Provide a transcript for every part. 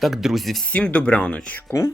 Так, друзі, всім добраночку.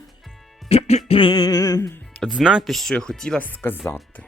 От знаєте, що я хотіла сказати?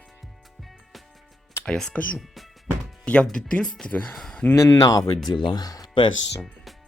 А я скажу. Я в дитинстві ненавиділа перше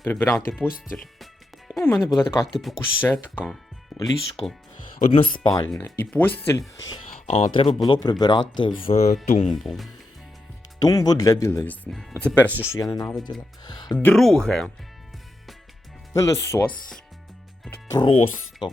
прибирати постіль. У мене була така, типу, кушетка, ліжко односпальне. І постіль а, треба було прибирати в тумбу. Тумбу для білизни. Це перше, що я ненавиділа. Друге. Пилосос. От просто.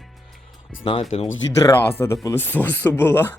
Знаєте, ну відразу до пилососу була.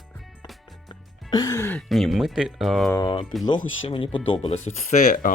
Ні, мити е, підлогу ще мені подобалось. Це е,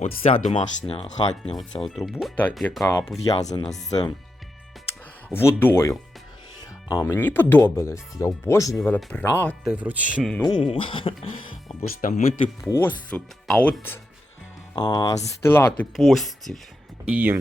от вся домашня хатня оця от робота, яка пов'язана з водою. А мені подобалось. Я обожнювала прати вручну, або ж там мити посуд. А от а, застилати постіль і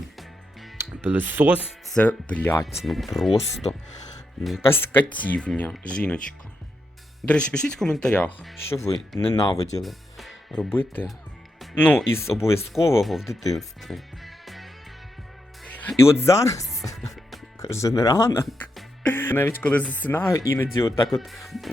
пилосос це, блядь, ну просто ну, якась катівня, жіночка. До речі, пишіть в коментарях, що ви ненавиділи робити. Ну, із обов'язкового в дитинстві. І от зараз, кожен ранок, навіть коли засинаю, іноді отак от,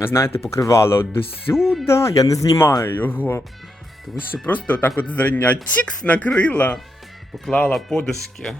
знаєте, покривало от до сюди, я не знімаю його. Тому що просто отак от зрання чікс накрила, поклала подушки.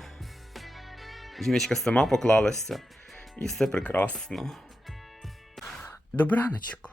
Жіночка сама поклалася. І все прекрасно. Добраночко.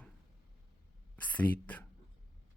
Світ.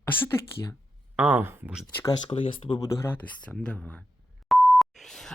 А що таке? А, боже, ти чекаєш, коли я з тобою буду гратися? Ну, Давай.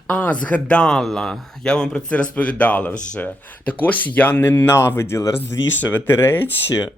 А, згадала. Я вам про це розповідала вже. Також я ненавиділа розвішувати речі,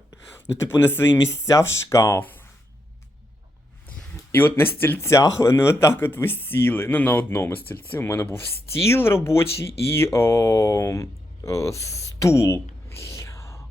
ну, типу, на свої місця в шкаф. І от на стільцях вони отак от висіли. Ну, на одному стільці. У мене був стіл робочий і о, о, стул.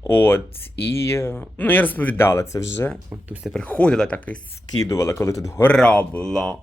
От, і ну, я розповідала це вже. От Туся приходила так і скидувала, коли тут гора була.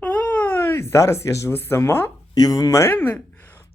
Ой, зараз я живу сама, і в мене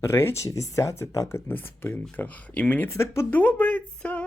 речі висять отак от на спинках. І мені це так подобається.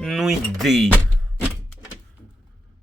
Ну йди.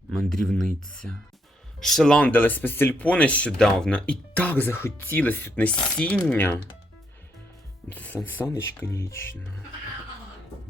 Мандрівниця. Шаландилась по сільпо нещодавно і так захотілося тут насіння. Це Сан Саныч, конечно.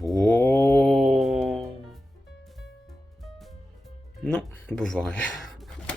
О. Ну, буває.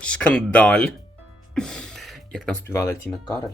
Шкандаль. Як там співала Тіна Кароль.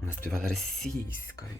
Вона співала російською.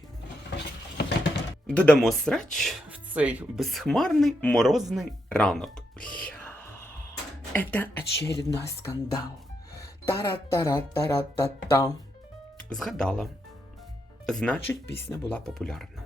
Додамо срач в цей безхмарний морозний ранок. Это очередной скандал. Тара-тара-тара-та-та. Згадала. Значить, пісня була популярна.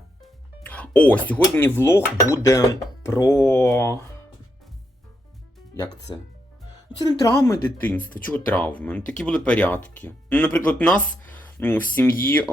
О, сьогодні влог буде про. Як це? Ну, Це не травми дитинства. Чого травми? Ну, такі були порядки. Ну, наприклад, нас в сім'ї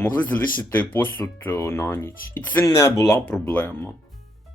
могли залишити посуд на ніч. І це не була проблема.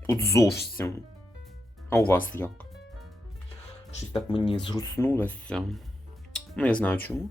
От зовсім. А у вас як? Щось так мені згруснулося. Ну, я знаю чому.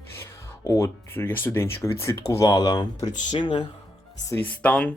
От, я швиденько відслідкувала причини, свій стан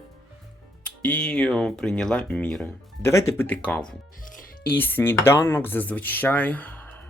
і прийняла міри. Давайте пити каву. І сніданок зазвичай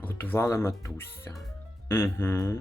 готувала матуся. Угу.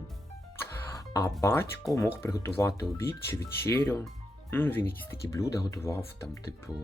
А батько мог приготувати обід чи вечерю. Ну, він якісь такі блюда готував, там, типу,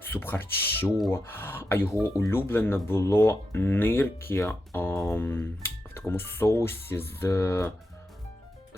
суп харчо. А його улюблене було нирки ам, в такому соусі з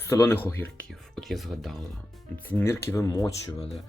солоних огірків. От я згадала. Ці нирки вимочували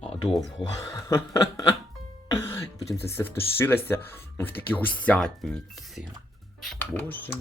а, довго. І Потім це все втушилося в такій гусятниці. Боже,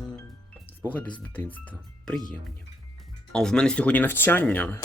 спогади з дитинства. Приємні. А в мене сьогодні навчання.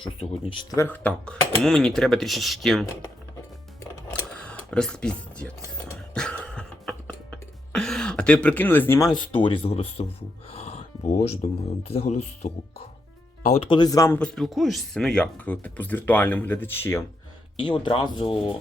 Що сьогодні? Четверг? Так. Тому мені треба трішечки розпіздеться. А ти прикинула, знімаю сторіс голосову. Боже, думаю, ну, це голосок. А от коли з вами поспілкуєшся, ну як, типу, з віртуальним глядачем, і одразу.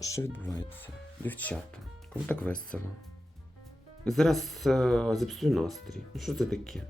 Що відбувається? Дівчата, кому так весело? Зараз е, запсую настрій. Ну що це таке?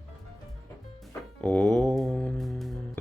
О,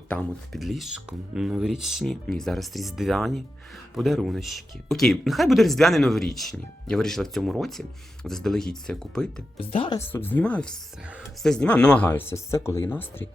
там от під ліжком. Новорічні. Ні, зараз різдвяні подаруночки. Окей, нехай буде різдвяні новорічні. Я вирішила в цьому році заздалегідь це купити. Зараз от знімаю все. Все знімаю, намагаюся все, коли є настрій.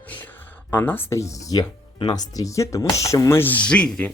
А настрій є. Настрій є, тому що ми живі.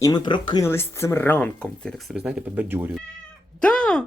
І ми прокинулись цим ранком. Це я так собі, знаєте, підбадьорюю. Да.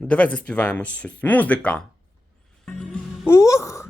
Давай заспіваємо щось. Музика. Ух!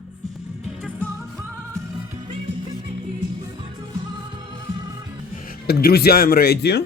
Так, друзі, I'm ready.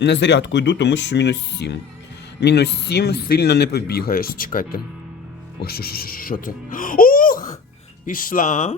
На зарядку йду, тому що мінус 7. Мінус 7 сильно не побігаєш. Чекайте. Ой, що, що, що, що це? Ух! Пішла.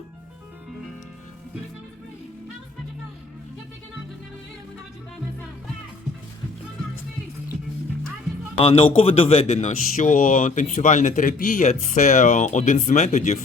А, науково доведено, що танцювальна терапія це один з методів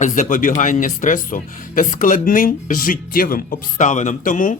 запобігання стресу та складним життєвим обставинам. Тому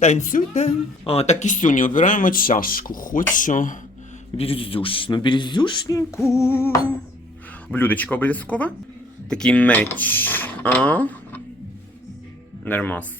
танцюйте. А, так і сьогодні обираємо чашку. Хочу бірюзюшну, бірюзюшненьку. Блюдечко обов'язково. Такий меч. А? Нормас.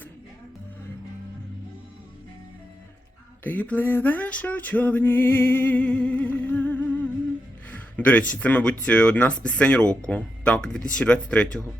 Ти пливеш у човні. До речі, це, мабуть, одна з пісень року. Так, 2023-го.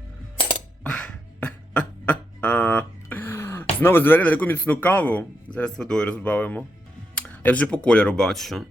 Знову зварили таку міцну каву. Зараз водою розбавимо. Я вже по кольору бачу.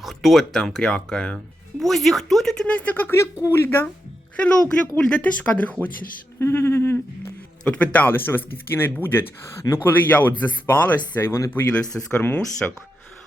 Хто там крякає? Бозі, хто тут у нас така крякульда? Хеллоу, крякульда, ти ж кадр хочеш? От питали, що вас кіцькі не будять. Ну, коли я от заспалася і вони поїли все з кормушок,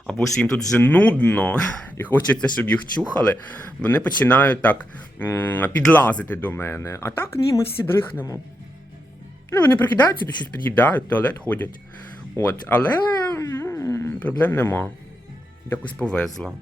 або ж їм тут вже нудно, і хочеться, щоб їх чухали, вони починають так підлазити до мене. А так ні, ми всі дрихнемо. Ну, вони прикидаються, щось під'їдають, туалет ходять. От, але м, проблем нема. Якось повезла.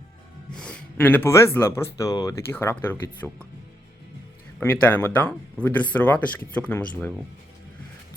Ну, не повезла, просто такий характер у кицьок. Пам'ятаємо, да? Видресирувати шкіцьок неможливо.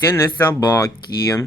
Це не собаки.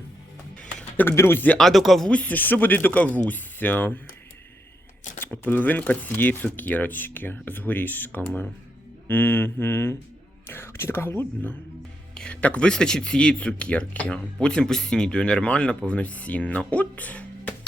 Так, друзі, а до кавусі, що буде до кавусі? От половинка цієї цукірочки з горішками. Угу. Хоча така голодна. Так, вистачить цієї цукерки. Потім поснідаю нормально, повноцінно. От.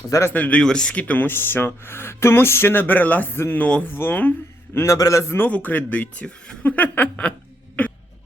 Зараз не додаю вершки, тому що. Тому що набрала знову. Набрала знову кредитів.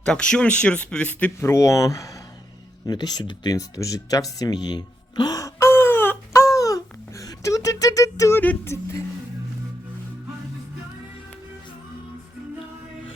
Так, що вам ще розповісти про не те, що дитинство, життя в сім'ї.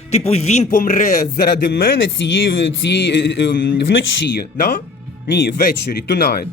Типу, він помре заради мене цієї, цієї е, ем, вночі, да? Ні, ввечері, tonight.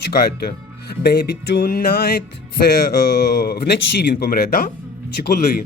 Чекайте. Baby tonight. Це е, вночі він помре, да? Чи коли?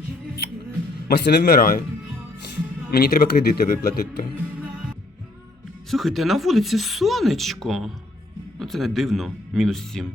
Мася не вмирає. Мені треба кредити виплатити. Слухайте, на вулиці сонечко. Ну це не дивно, мінус сім.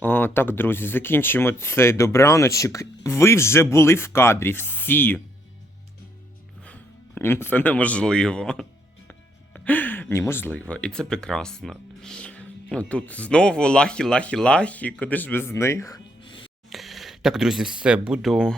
А, так, друзі, закінчимо цей добраночок. Ви вже були в кадрі, всі. Ні, це неможливо. Ні, можливо, і це прекрасно. Ну тут знову лахі, лахі, лахі, куди ж без них? Так, друзі, все, буду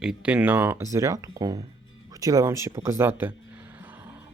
йти на зарядку. Хотіла вам ще показати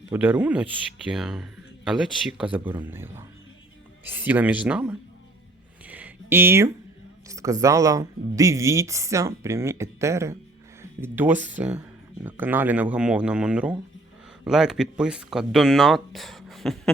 подаруночки, але Чіка заборонила. Сіла між нами і сказала: дивіться прямі етери, відоси на каналі Невгамовна Монро. Лайк, підписка, донат.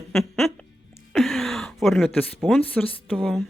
Оформити спонсорство.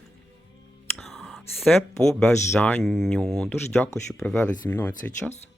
Все по бажанню. Дуже дякую, що провели зі мною цей час.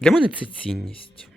Для мене це цінність.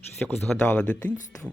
Щось якось згадала дитинство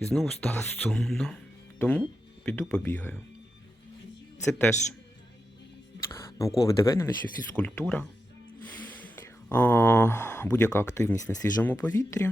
і знову стало сумно. Тому піду побігаю. Це теж науково доведено, що фізкультура, будь-яка активність на свіжому повітрі.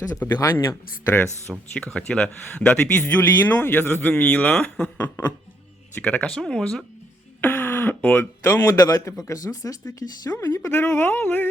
Це запобігання стресу. Чіка хотіла дати піздюліну, я зрозуміла. Чіка така, що може. От, тому давайте покажу все ж таки, що мені подарували.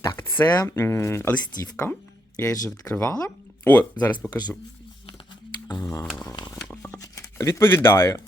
Так, це м, листівка. Я її вже відкривала. О, зараз покажу. А, відповідає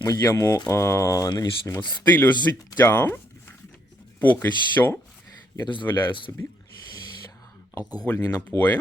моєму а, нинішньому стилю життя. Поки що. Я дозволяю собі. Алкогольні напої.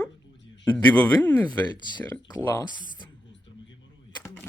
Дивовинний вечір. Клас.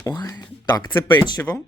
Ой. Так, це печиво.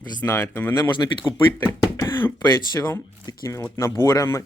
Ви ж знаєте, мене можна підкупити печивом, такими от наборами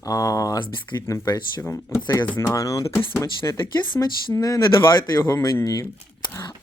а, з бісквітним печивом. Оце я знаю. Воно таке смачне, таке смачне. Не давайте його мені.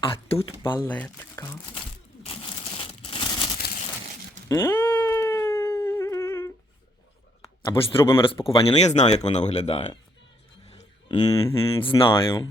А тут палетка. Або ж зробимо розпакування. Ну, я знаю, як вона виглядає. Знаю.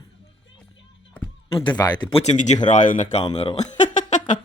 Ну, давайте, потім відіграю на камеру.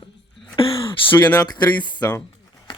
Що я не актриса?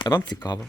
А вам цікаво.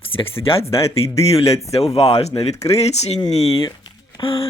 Всі так сидять, знаєте, і дивляться уважно, відкрий чи ні.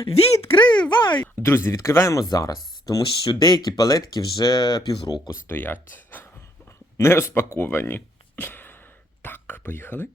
Відкривай! Друзі, відкриваємо зараз, тому що деякі палетки вже півроку стоять. Не розпаковані. Поїхали.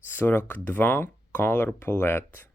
42 Color Palette.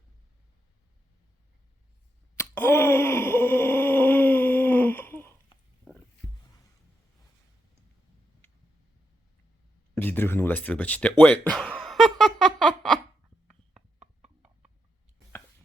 Відригнулась, вибачте. Ой.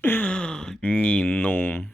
Ні, ну.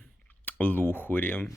Лухурі. Я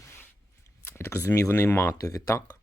так розумію, вони матові, так?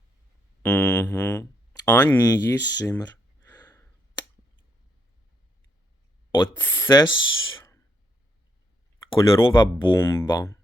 Угу. А, ні, є шимер. Оце ж кольорова бомба.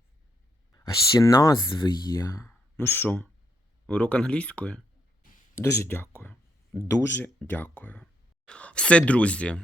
А ще назви є. Ну що, урок англійської? Дуже дякую. Дуже дякую. Все, друзі.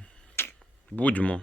Будьмо.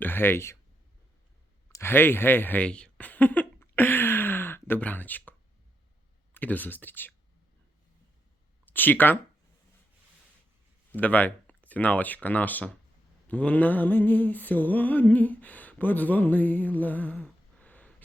Гей. Гей, гей, гей. Добраночко. І до зустрічі. Чіка. Давай, фіналочка наша. Вона мені сьогодні подзвонила.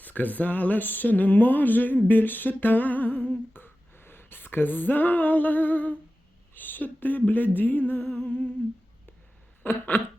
Сказала, що не може більше так. Сказала, що ти блядіна.